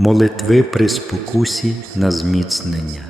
Молитви при спокусі на зміцнення.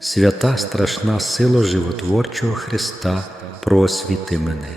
Свята страшна сила животворчого Христа, просвіти мене.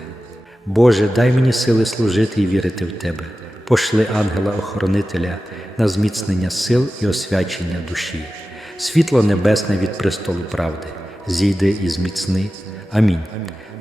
Боже, дай мені сили служити і вірити в Тебе. Пошли ангела-охоронителя на зміцнення сил і освячення душі, світло небесне від престолу правди, зійди і зміцни. Амінь.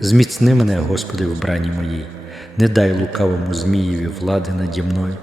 Зміцни мене, Господи, в брані моїй, не дай лукавому Змієві влади наді мною.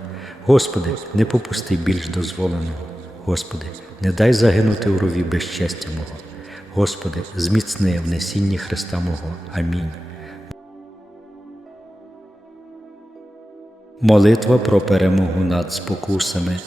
Господи, не попусти більш дозволеного. Господи, не дай загинути у рові безчестя мого. Господи, зміцни в несінні Христа мого. Амінь. Молитва про перемогу над спокусами.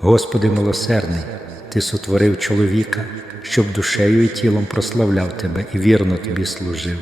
Господи милосердний, Ти сотворив чоловіка, щоб душею і тілом прославляв Тебе і вірно Тобі служив.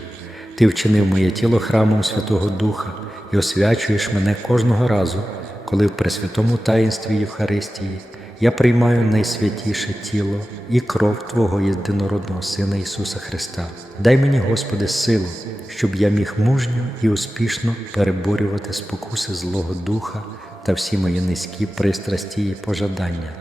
Ти вчинив моє тіло храмом Святого Духа і освячуєш мене кожного разу, коли в пресвятому таїнстві Євхаристії я приймаю найсвятіше тіло і кров Твого єдинородного Сина Ісуса Христа. Дай мені, Господи, силу, щоб я міг мужньо і успішно переборювати спокуси Злого Духа та всі мої низькі пристрасті і пожадання.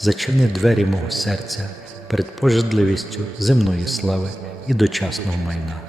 Зачини двері мого серця перед пожадливістю земної слави і дочасного майна.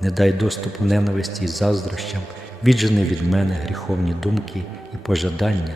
Не дай доступу ненависті й заздрощам, віджени від мене гріховні думки і пожадання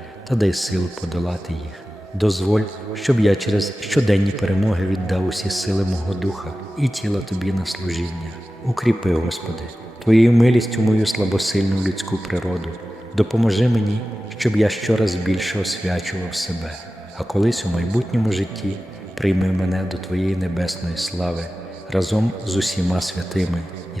та дай силу подолати їх. Дозволь, щоб я через щоденні перемоги віддав усі сили мого духа і тіла тобі на служіння. Укріпи, Господи, Твоєю милістю мою слабосильну людську природу. Допоможи мені, щоб я щораз більше освячував себе, а колись у майбутньому житті прийми мене до Твоєї небесної слави разом з усіма святими і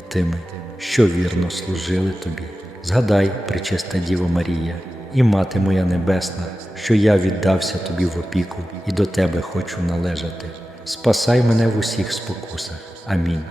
тими, що вірно служили Тобі. Згадай, пречиста Діво Марія, і Мати моя Небесна, що я віддався Тобі в опіку і до Тебе хочу належати. Спасай мене в усіх спокусах. Амінь.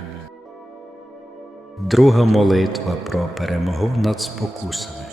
Друга молитва про перемогу над спокусами.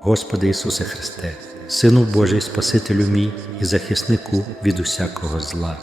Господи Ісусе Христе, Сину Божий, Спасителю мій і захиснику від усякого зла.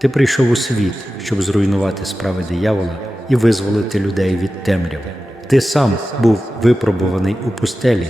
Ти прийшов у світ, щоб зруйнувати справи диявола і визволити людей від темряви. Ти сам був випробуваний у пустелі,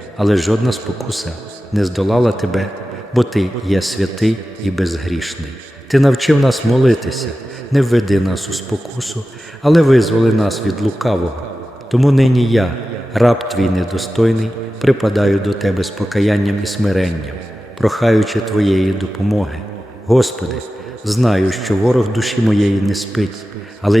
але жодна спокуса не здолала тебе, бо ти є святий і безгрішний. Ти навчив нас молитися, не введи нас у спокусу, але визволи нас від лукавого. Тому нині я, раб твій недостойний, припадаю до тебе з покаянням і смиренням, прохаючи Твоєї допомоги. Господи, знаю, що ворог душі моєї не спить, але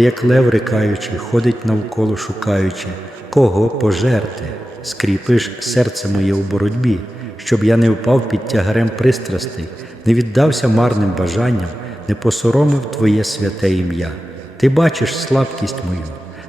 як лев рикаючи, ходить навколо шукаючи, кого пожерти, скріпиш серце моє у боротьбі, щоб я не впав під тягарем пристрастей, не віддався марним бажанням, не посоромив Твоє святе ім'я. Ти бачиш слабкість мою,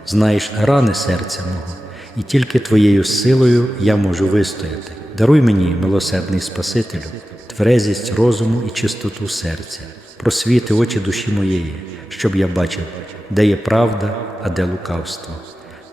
знаєш рани серця мого, і тільки Твоєю силою я можу вистояти. Даруй мені, милосердний Спасителю, тверезість розуму і чистоту серця, просвіти очі душі моєї, щоб я бачив, де є правда, а де лукавство.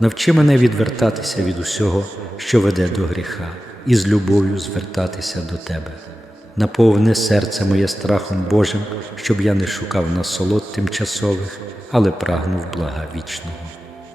Навчи мене відвертатися від усього, що веде до гріха, і з любов'ю звертатися до Тебе. Наповни серце моє страхом Божим, щоб я не шукав насолод тимчасових, але прагнув блага вічного.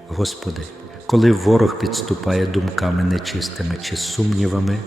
Господи, коли ворог підступає думками нечистими чи сумнівами,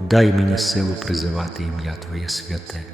дай мені силу призивати ім'я Твоє святе,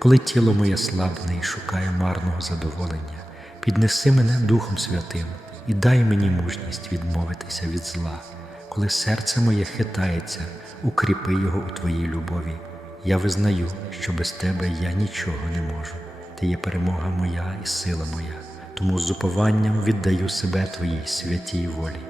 коли тіло моє слабне і шукає марного задоволення, піднеси мене Духом Святим і дай мені мужність відмовитися від зла, коли серце моє хитається, укріпи його у Твоїй любові. Я визнаю, що без Тебе я нічого не можу. Ти є перемога моя і сила моя, тому з упованням віддаю себе Твоїй святій волі.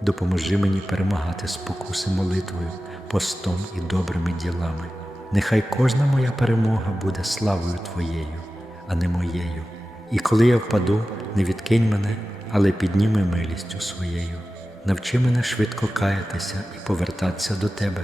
Допоможи мені перемагати спокуси молитвою, постом і добрими ділами. Нехай кожна моя перемога буде славою Твоєю, а не моєю. І коли я впаду, не відкинь мене, але підніми милістю своєю. Навчи мене швидко каятися і повертатися до Тебе,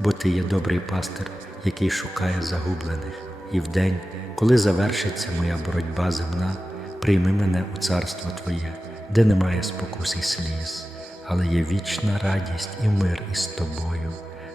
бо Ти є добрий пастир, який шукає загублених. І в день, коли завершиться моя боротьба земна, прийми мене у царство Твоє, де немає спокус і сліз, але є вічна радість і мир із Тобою,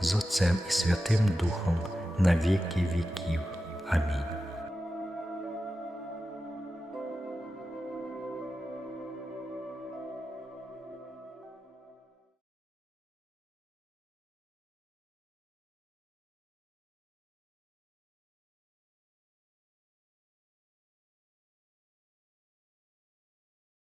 з Отцем і Святим Духом на віки віків. Амінь.